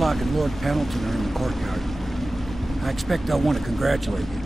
Havelock and Lord Pendleton are in the courtyard. I expect they'll want to congratulate you.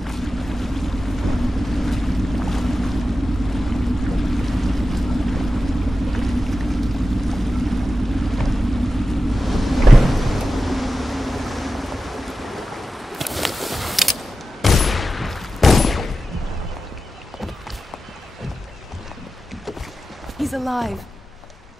He's alive.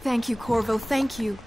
Thank you, Corvo, thank you.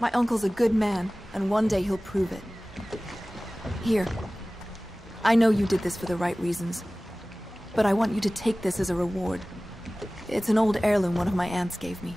My uncle's a good man, and one day he'll prove it. Here. I know you did this for the right reasons, but I want you to take this as a reward. It's an old heirloom one of my aunts gave me.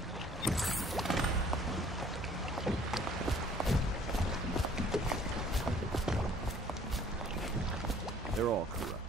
They're all corrupt.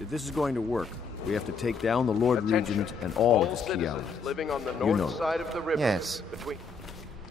If this is going to work, we have to take down the Lord Attention. Regent and all, of his key allies. living on the You know that. side of the river. Yes. Between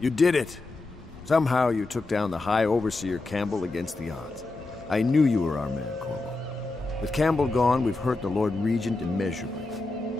You did it! Somehow you took down the High Overseer Campbell against the odds. I knew you were our man, Corvo. With Campbell gone, we've hurt the Lord Regent immeasurably.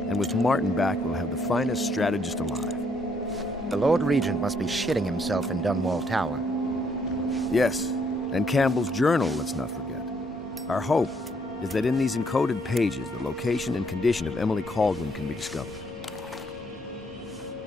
And with Martin back, we'll have the finest strategist alive. The Lord Regent must be shitting himself in Dunwall Tower. Yes, and Campbell's journal, let's not forget. Our hope is that in these encoded pages, the location and condition of Emily Kaldwin can be discovered.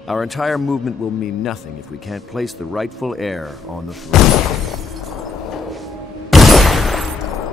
Our entire movement will mean nothing if we can't place the rightful heir on the throne.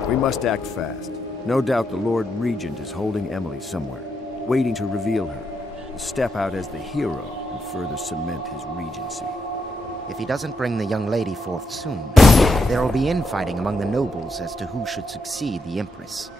We must act fast. No doubt the Lord Regent is holding Emily somewhere, waiting to reveal her, to step out as the hero and further cement his regency. If he doesn't bring the young lady forth soon, there will be infighting among the nobles as to who should succeed the Empress.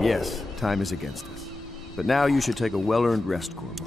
Yes, time is against us. But now you should take a well-earned rest, Corvo.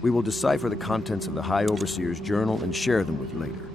We will decipher the contents of the High Overseer's journal and share them with you later.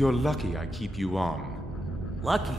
You're lucky I keep you on. Lucky.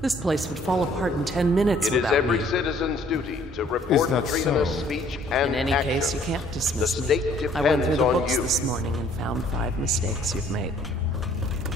This place would fall apart in ten minutes It is without every me. citizen's duty to report that treasonous so? speech and In any action. case, you can't dismiss the me. state I went through the books you. this morning and found five mistakes you've made.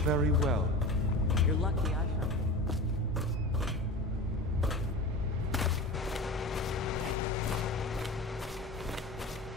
Very well. You're lucky I found.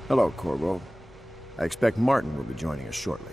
Hello, Corvo. I expect Martin will be joining us shortly.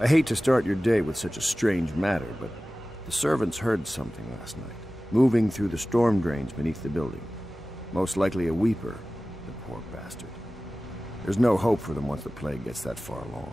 I hate to start your day with such a strange matter, but the servants heard something last night, moving through the storm drains beneath the building. Most likely a weeper, the poor bastard. There's no hope for them once the plague gets that far along.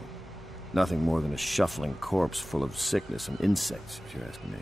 Nothing more than a shuffling corpse full of sickness and insects, if you ask me.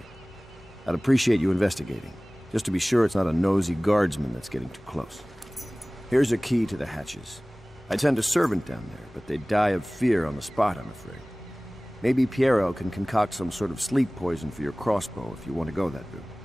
I'd appreciate you investigating, just to be sure it's not a nosy guardsman that's getting too close. Here's a key to the hatches. I'd send a servant down there, but they'd die of fear on the spot, I'm afraid. Maybe Piero can concoct some sort of sleep poison for your crossbow if you want to go that route.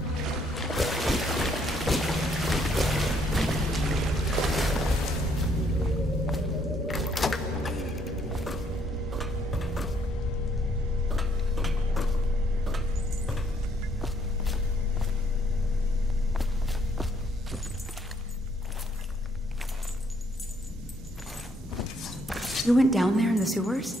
You went down there in the sewers?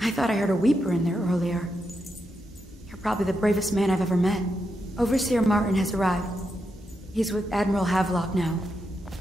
I thought I heard a weeper in there earlier. You're probably the bravest man I've ever met. Overseer Martin has arrived. He's with Admiral Havelock now.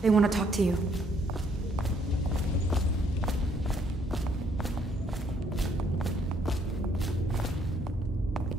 They want to talk to you.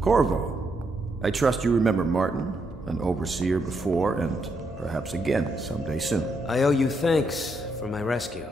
Corvo, I trust you remember Martin, an overseer before, and perhaps again someday soon. I owe you thanks for my rescue.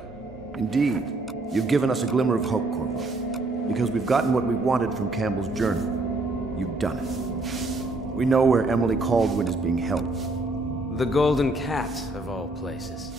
Indeed, you've given us a glimmer of hope, Corvo. Because we've gotten what we wanted from Campbell's journal. You've done it. We know where Emily Kaldwin is being held. The Golden Cat, of all places.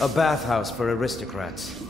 A bathhouse for aristocrats.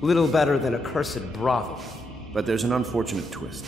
Little better than a cursed brothel. But there's an unfortunate twist.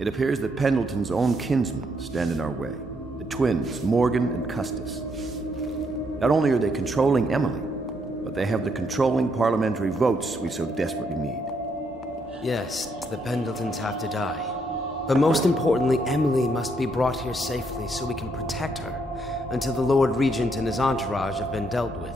It appears that Pendleton's own kinsmen stand in our way. The twins, Morgan and Custis. Not only are they controlling Emily, but they have the controlling parliamentary votes we so desperately need. Yes, the Pendletons have to die. But most importantly, Emily must be brought here safely so we can protect her until the Lord Regent and his entourage have been dealt with.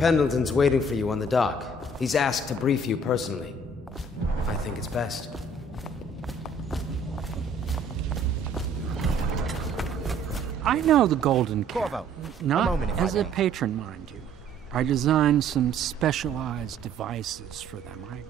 Pendleton's waiting for you on the dock. He's asked to brief you personally. I think it's best. I know the Golden Cat. Corvo, Not a moment, as a patron, mind you. I designed some specialized devices for them. I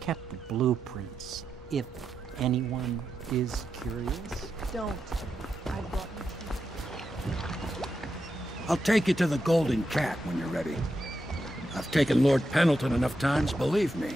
kept the blueprints. If anyone is curious. Don't. I brought you. I'll take you to the Golden Cat when you're ready. I've taken Lord Pendleton enough times, believe me.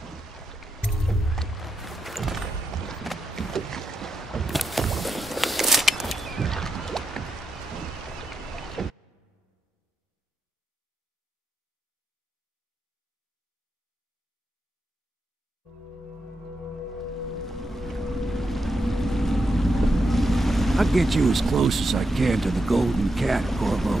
I'll get you as close as I can to the Golden Cat, Corvo.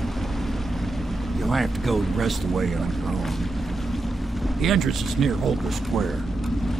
You'll have to go the rest of the way on your own. The entrance is near Holger Square.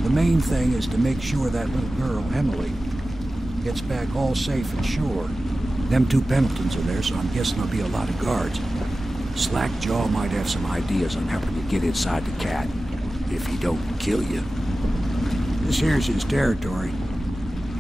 The main thing is to make sure that little girl, Emily, gets back all safe and sure. Them two Pendletons are there, so I'm guessing there'll be a lot of guards. Slackjaw might have some ideas on helping you get inside the cat, if he don't kill you. This here's his territory.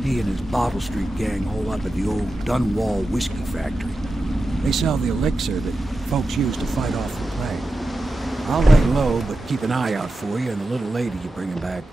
He and his Bottle Street gang hole up at the old Dunwall whiskey factory. They sell the elixir that folks use to fight off the plague. I'll lay low, but keep an eye out for you and the little lady you bring him back.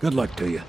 Good luck to you.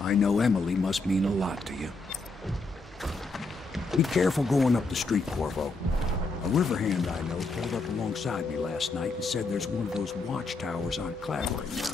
I know Emily must mean a lot to you. Be careful going up the street, Corvo. A river hand I know pulled up alongside me last night and said there's one of those watchtowers on Clavering now.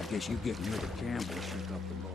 I guess you getting rid of Campbell shook up the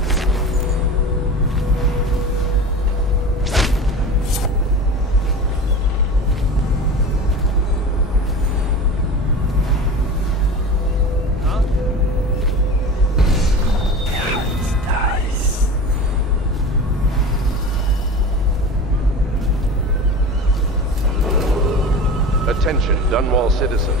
Attention, Dunwall citizens.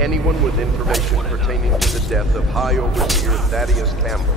Anyone with information pertaining to the death of High Overseer Thaddeus Campbell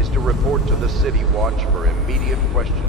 is to report to the City Watch for immediate questioning.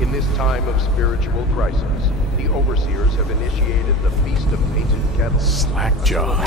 In this time of spiritual crisis, the Overseers have initiated the Feast of Painted Kettles. Slackjaw.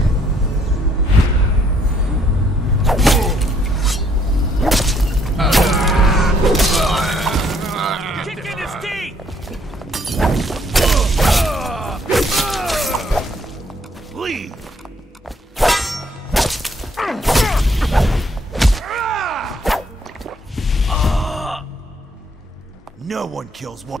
No one kills one.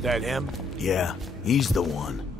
That him? Yeah, he's the one.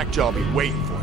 Slackjaw be waiting for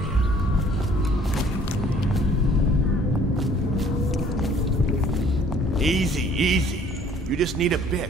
you. Easy, easy. You just need a bit.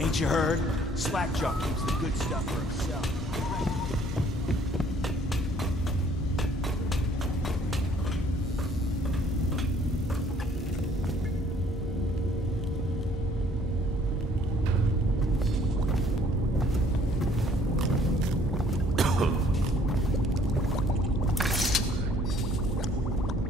Ain't you heard? Slackjaw keeps the good stuff for himself.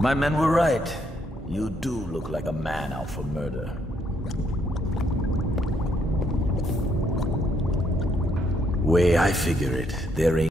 My men were right. You do look like a man out for murder. Way I figure it, there ain't